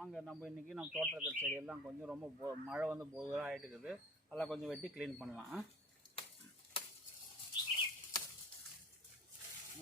வாங்க நம்ம இன்றைக்கி நம்ம தோட்டத்தில் செடியெல்லாம் கொஞ்சம் ரொம்ப போ மழை வந்து பொதுவாக ஆகிட்டு இருக்குது அதெல்லாம் கொஞ்சம் வெட்டி க்ளீன் பண்ணலாம்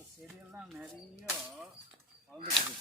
செடியெல்லாம் நிறைய வளர்ந்துட்டு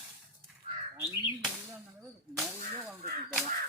தண்ணி இல்லைன்னாவே நிறைய வளர்ந்துட்டு இதெல்லாம்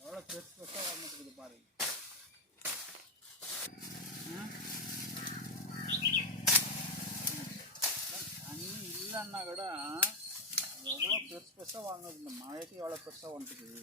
எவ்வளோ பெருசு பெருசாக இருக்குது பாருங்க தண்ணி இல்லைன்னா கூட எவ்வளோ பெருசு பெருசாக வாங்குது இந்த மழைக்கு எவ்வளோ பெருசாக வந்துட்டுது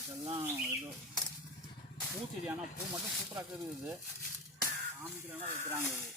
இதெல்லாம் இது பூச்செடி ஆனால் பூ மட்டும் சூப்பராக இருக்குது. சாமிக்கலாம் வைக்கிறாங்க இது.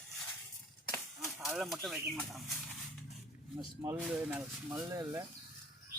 ஆனால் காலையில் மட்டும் வைக்க மாட்டாங்க. இந்த ஸ்மெல்லு நல்ல ஸ்மெல்லு இல்லை.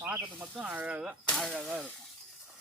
பார்க்கறது மட்டும் அழகாக அழகாக இருக்கும்.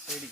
செடி.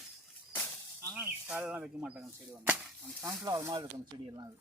ஆனால் காலையெல்லாம் வைக்க மாட்டாங்க செடி வந்து. அந்த சன்ஃப்ளவர் மாதிரி இருக்கும் செடியெல்லாம் அது.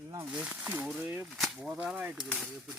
எல்லாம் வெட்டி ஒரே போதாராக ஆகிட்டு இருக்குது எப்படி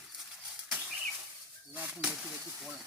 எல்லாத்தையும் வெட்டி வெட்டி போகலாம்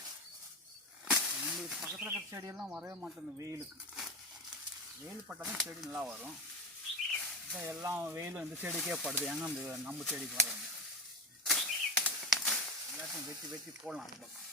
நம்மளுக்கு பக்கத்தில் இருக்கிற செடியெல்லாம் வரவே மாட்டேங்குது வெயிலுக்கு. வெயில் பட்டால் தான் செடி நல்லா வரும். இப்போ எல்லாம் வெயிலும் இந்த செடிக்கே படுது. எங்கே அந்த நம்ம செடிக்கு வரணும் எல்லாத்தையும் வெட்டி வெட்டி போடலாம். அந்த பக்கம்.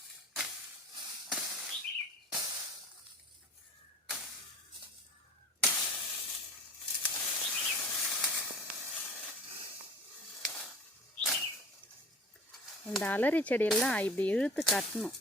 இந்த அலரி செடியெல்லாம் இப்படி இழுத்து கட்டணும்.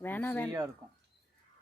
வேணாம் வேணாம். இருக்கும்.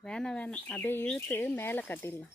வேணாம் வேணாம். அப்படியே இழுத்து மேலே கட்டிடலாம்.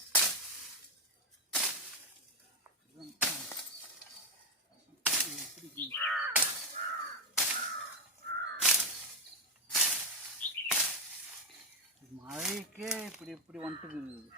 மழைக்கே இப்படி இப்படி வந்துட்டு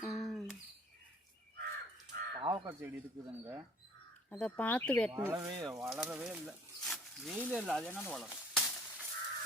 ம். பாவக்காய் செடி இருக்குதுங்க. அதை பார்த்து வெட்டணும். வளரவே வளரவே இல்லை. வெயில் இல்லை. அது என்னன்னு வளரும்.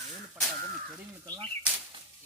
வெயில் பட்டாது. இந்த செடிங்களுக்கெல்லாம்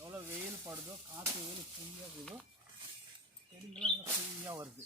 எவ்வளோ வெயில் படுதோ காற்று வெயில் ஃப்ரீயாக இருக்குதோ செடிங்கெல்லாம் நல்லா ஃப்ரீயாக வருது.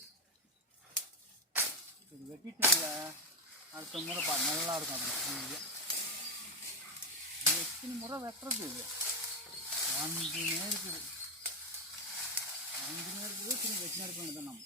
இது வெட்டிட்டோம்ல அடுத்த முறை பா நல்லா இருக்கும் அப்படி ஃப்ரீயாக எத்தனை முறை வெட்டுறது இது? வந்துனே இருக்குது. வந்துனே இருக்குது. திரும்பி வெட்டினே இருக்க வேண்டியது நம்ம.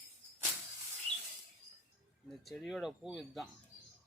இந்த செடியோட பூ இதுதான்.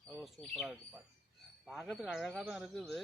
அவ்வளோ சூப்பராக இருக்குது பாரு. பார்க்கறதுக்கு அழகாக தான் இருக்குது.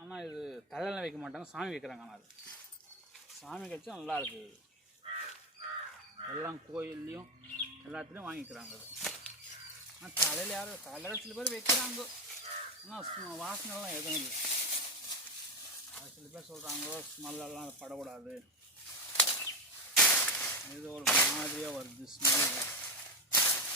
ஆனால் இது தலையில் வைக்க மாட்டாங்க சாமி வைக்கிறாங்க ஆனால் அது. சாமி வச்சா நல்லா இருக்குது எல்லாம் கோயில்லையும் எல்லாத்துலேயும் வாங்கிக்கிறாங்க அது. ஆனால் தலையில் யாரும் தலையில் சில பேர் வைக்கிறாங்க. ஆனால் வாசனைலாம் எதுவும் இல்லை. அது சில பேர் சொல்கிறாங்களோ ஸ்மெல்லாம் படக்கூடாது. இது ஒரு மாதிரியாக வருது ஸ்மெல்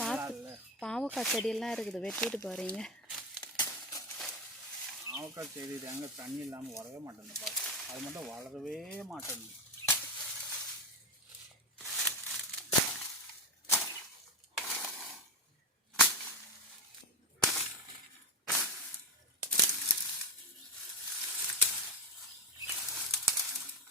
பார்த்து பாவக்காய் செடியெல்லாம் இருக்குது. வெட்டிட்டு போகிறீங்க ஆவக்காய் செடி இது எங்கே தண்ணி இல்லாமல் வரவே மாட்டேங்குது அது மட்டும் வளரவே மாட்டேங்குது.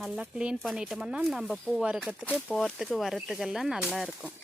நல்லா க்ளீன் பண்ணிட்டோம்னா நம்ம பூ வறுக்கிறதுக்கு போகிறதுக்கு வரத்துக்கெல்லாம் நல்லா இருக்கும்.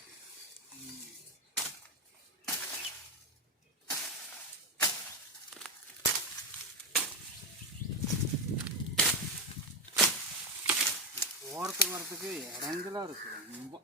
போகிறதுக்கு வரத்துக்கு இறங்கலாக இருக்குது ரொம்ப.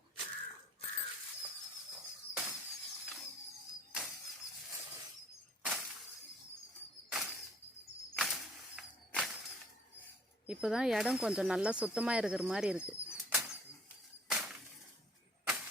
இப்போ தான் இடம் கொஞ்சம் நல்லா சுத்தமாக இருக்கிற மாதிரி இருக்குது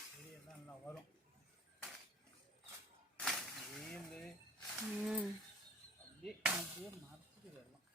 செடியெல்லாம் நல்லா வரும் வெயில் ம் அப்படியே அப்படியே மறைச்சிட்டு எல்லாம்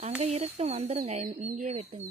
அங்கே இருக்கும் வந்துடுங்க இங்கேயே வெட்டுங்க.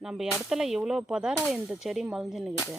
நம்ம இடத்துல இவ்வளோ பதாரம் இந்த செடி முளைஞ்சுன்னுக்குது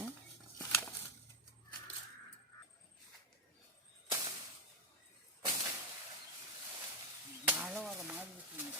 மழை வர மாதிரி இருக்குங்க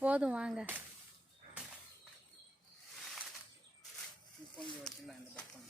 போதும் வாங்க. கொஞ்சம் வச்சுக்கலாம் இந்த பக்கம்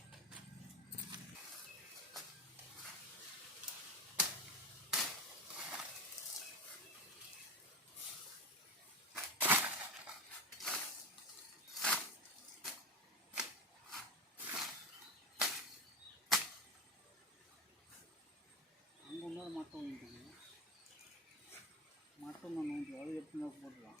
எவ்வளோ ஒன்று உண்டு போட்டுக்கலாம்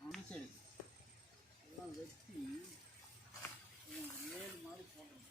ஆனால் சரி எல்லாம் வெட்டி ஏழு மாதிரி போடணும்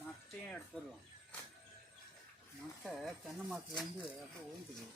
மட்டையும் எடுத்துடுவோம் மட்டை தென்னை மரத்துலேருந்து அப்படியே ஒழுந்துக்குது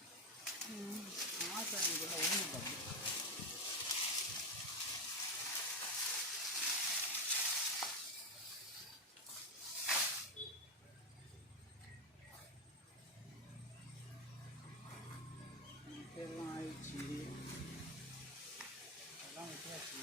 மாசம் இதெல்லாம் ஒழுங்கு பார்த்து ஆயிடுச்சு எல்லாம் வித்தியாச்சு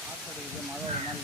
காத்தடிக்குது மழை ஒரு நாள்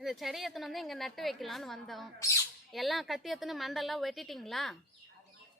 இந்த செடி எத்தனை வந்து இங்கே நட்டு வைக்கலான்னு வந்தோம். எல்லாம் கத்தி எத்தனை மண்டெல்லாம் வெட்டிட்டீங்களா?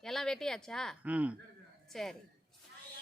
எல்லாம் வெட்டியாச்சா? சரி.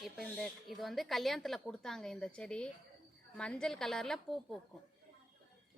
இப்போ இந்த இது வந்து கல்யாணத்தில் கொடுத்தாங்க இந்த செடி. மஞ்சள் கலரில் பூ பூக்கும்.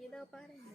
இதோ பாருங்க.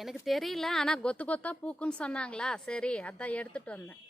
எனக்கு தெரியல ஆனால் கொத்து கொத்தா பூக்குன்னு சொன்னாங்களா? சரி அதான் எடுத்துட்டு வந்தேன்.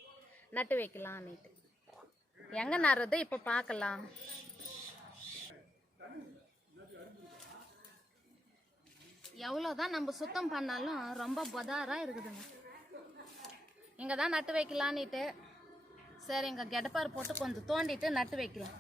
நட்டு வைக்கலான்னுட்டு எங்கே நடுறது? இப்போ பார்க்கலாம். எவ்வளோதான் நம்ம சுத்தம் பண்ணாலும் ரொம்ப பதாராக இருக்குதுங்க. இங்கே தான் நட்டு வைக்கலான்னுட்டு சரி இங்கே கெடப்பார் போட்டு கொஞ்சம் தோண்டிட்டு நட்டு வைக்கலாம்.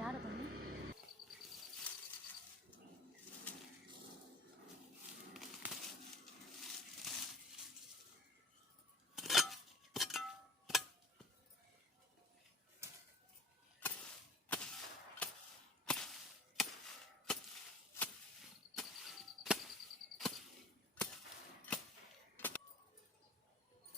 யாரு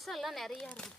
கொசெல்லாம் நிறையா இருக்குது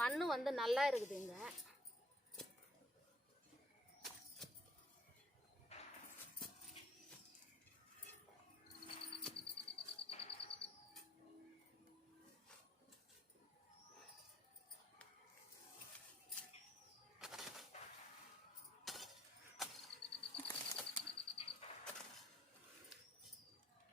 மண்ணு வந்து நல்லா இருக்குதுங்க.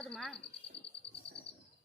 போதுமா?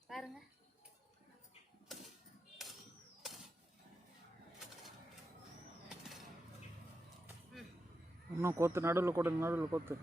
பாருங்க. இன்னும் கொத்து நடுவில் கொடு நடுவில் கொத்து.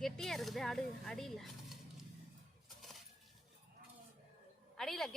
கெட்டியா இருக்குது அடி அடியில்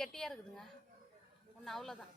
கெட்டியாக கெட்டியா இருக்குதுங்க. ஒன்று அவ்வளோதான்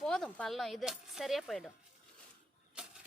போதும் பள்ளம் இது. சரியா போயிடும்.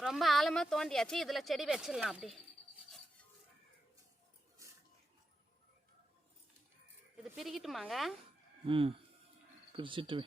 ரொம்ப ஆழமாக தோண்டியாச்சு இதில் செடி வச்சிடலாம் அப்படி. இது பிரிக்கட்டுமாங்க? ம் பிரிச்சுட்டு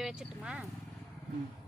வை அப்படியே வச்சுட்டுமா? ம்.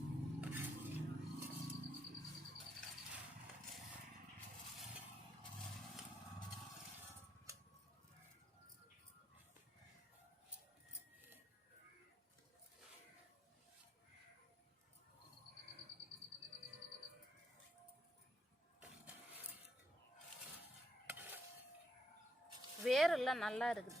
வேரெல்லாம் நல்லா இருக்குது.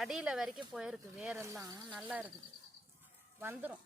அடியில் வரைக்கும் போயிருக்கு வேரெல்லாம் நல்லா இருக்குது. வந்துடும்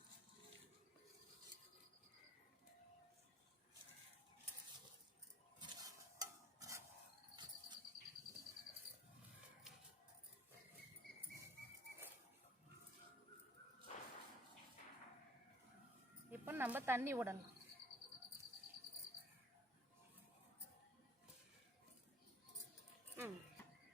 இப்போ நம்ம தண்ணி விடணும்.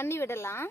தண்ணி விடலாம்.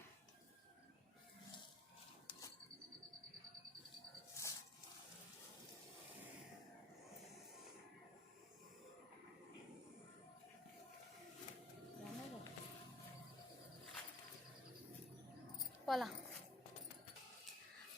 போகலாம்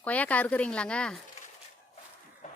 கொய்யாக்கா இருக்கிறீங்களாங்க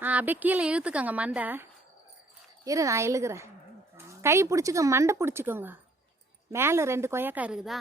ஆ அப்படியே கீழே இழுத்துக்கோங்க மண்டை. இரு நான் இழுக்கிறேன். கை பிடிச்சிக்கோங்க மண்டை பிடிச்சிக்கோங்க. மேலே ரெண்டு கொய்யாக்காய் இருக்குதா?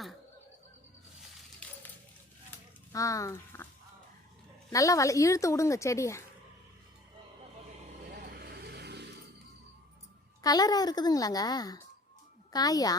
ஆ. நல்லா வள இழுத்து விடுங்க செடியை. கலராக இருக்குதுங்களாங்க? காயா?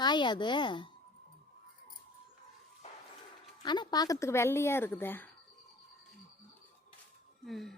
காயா அது? ஆனால் பார்க்கறதுக்கு வெள்ளையாக இருக்குது. ம்.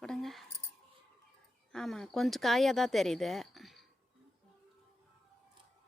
விடுங்க ஆமாம் கொஞ்சம் காயாக தான் தெரியுது.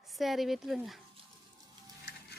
சரி விட்டுருங்க.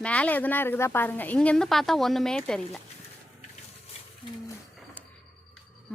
மேலே எதுனா இருக்குதா பாருங்கள் இங்கேருந்து பார்த்தா ஒன்றுமே தெரியல.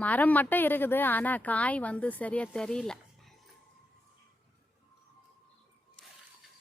மரம் மட்டும் இருக்குது ஆனால் காய் வந்து சரியாக தெரியல.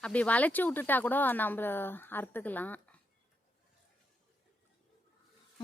அப்படி வளைச்சி விட்டுட்டா கூட நம்ம அறுத்துக்கலாம்.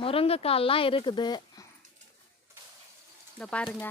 முருங்கைக்கால்லாம் இருக்குது. இந்த பாருங்க.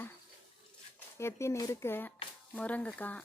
எத்தின்னு இருக்குது முருங்கைக்காய்.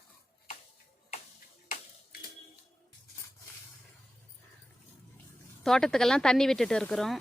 தோட்டத்துக்கெல்லாம் தண்ணி விட்டுட்டு இருக்கிறோம்.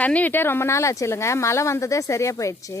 தண்ணி விட்டே ரொம்ப நாள் ஆச்சு இல்லைங்க. மழை வந்ததே சரியாக போயிடுச்சு.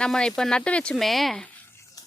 நம்ம இப்போ நட்டு வச்சுமே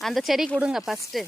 அந்த செடி கொடுங்க ஃபஸ்ட்டு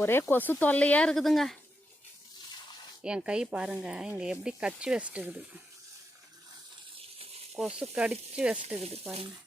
ஒரே கொசு தொல்லையாக இருக்குதுங்க. என் கை பாருங்கள் இங்கே எப்படி கச்சி வச்சுட்டுக்குது கொசு கடிச்சு வச்சுட்டுக்குது பாருங்கள்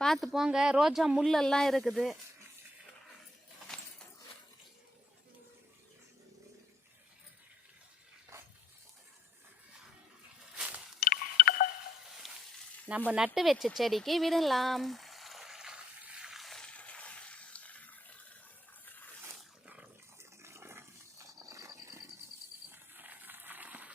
பார்த்து போங்க ரோஜா முள்ளெல்லாம் இருக்குது. நம்ம நட்டு வச்ச செடிக்கு விடலாம்.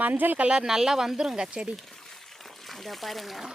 மஞ்சள் கலர் நல்லா வந்துருங்க செடி. இதை பாருங்கள்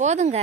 போதுங்க.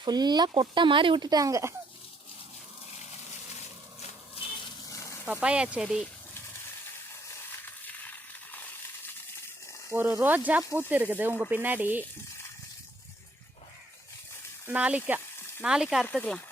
ஃபுல்லாக கொட்டை மாதிரி விட்டுட்டாங்க. பப்பாயா செடி. ஒரு ரோஜா பூத்து இருக்குது உங்கள் பின்னாடி. நாளைக்கா நாளைக்கு அறுத்துக்கலாம்.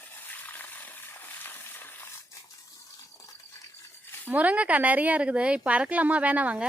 முருங்கைக்காய் நிறையா இருக்குது இப்போ அறுக்கலாமா வேணாம் வாங்க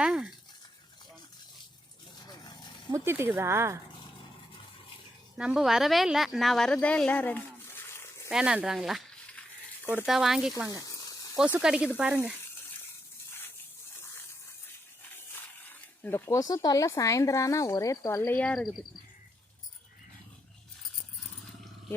முத்திட்டுக்குதா? நம்ம வரவே இல்லை. நான் வரதே இல்லை வேணான்றாங்களா? கொடுத்தா வாங்கிக்குவாங்க. கொசு கடிக்குது பாருங்க. இந்த கொசு தொல்லை சாயந்தரானா ஒரே தொல்லையாக இருக்குது.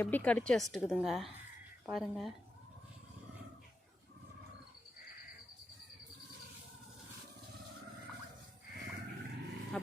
எப்படி கடிச்சு வச்சுட்டுக்குதுங்க? பாருங்கள்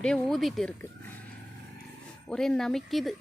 அப்படியே ஊதிட்டு இருக்கு. ஒரே நமிக்குது.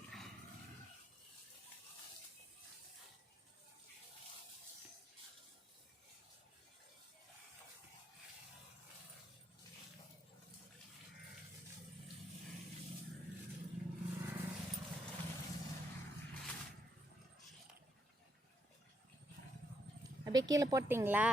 அப்படியே கீழே போட்டிங்களா?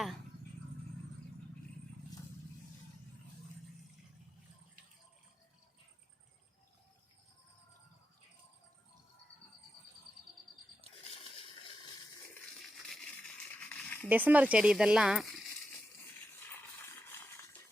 டிசம்பர் செடி இதெல்லாம்.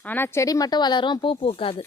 ஆனால் செடி மட்டும் வளரும் பூ பூக்காது.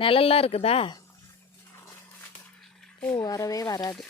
நிழல்லாம் இருக்குதா? பூ வரவே வராது.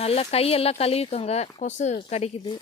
நல்லா கையெல்லாம் கழுவிக்கோங்க. கொசு கடிக்குது.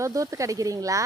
அவ்வளோ தூரத்துக்கு அடிக்கிறீங்களா?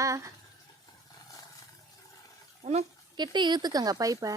இன்னும் கெட்டி இழுத்துக்கங்க பைப்பை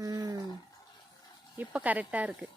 ம். இப்போ கரெக்டாக இருக்குது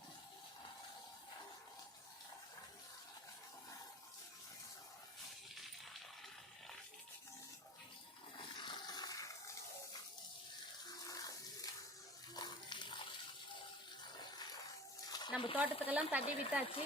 நம்ம தோட்டத்துக்கெல்லாம் தட்டி விட்டாச்சு.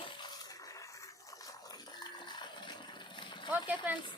ஓகே ஃப்ரெண்ட்ஸ்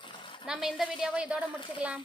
நம்ம இந்த வீடியோவை இதோட முடிச்சுக்கலாம்.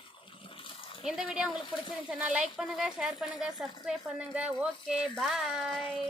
இந்த வீடியோ உங்களுக்கு பிடிச்சிருந்துச்சுன்னா லைக் பண்ணுங்கள் ஷேர் பண்ணுங்கள் சப்ஸ்கிரைப் பண்ணுங்கள் ஓகே பாய்